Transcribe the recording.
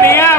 Daniel.